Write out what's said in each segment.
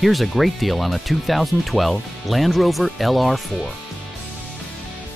Here's a great deal on a 2012 Land Rover LR4.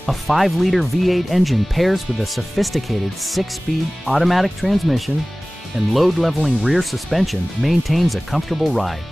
A 5-liter V8 engine pairs with a sophisticated 6-speed automatic transmission and load-leveling rear suspension maintains a comfortable ride.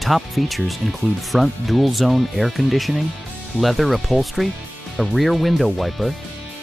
Top features include front dual-zone air conditioning, leather upholstery, a rear window wiper,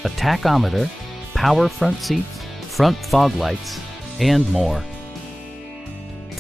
a tachometer, power front seats, front fog lights, and more.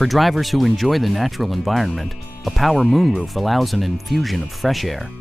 For drivers who enjoy the natural environment, a power moonroof allows an infusion of fresh air.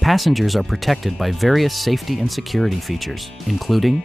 Passengers are protected by various safety and security features, including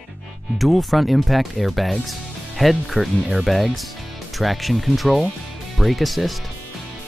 dual front impact airbags, head curtain airbags, traction control, brake assist,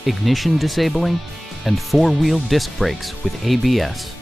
ignition disabling, and four-wheel disc brakes with ABS.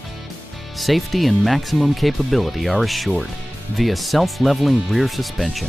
Safety and maximum capability are assured via self-leveling rear suspension,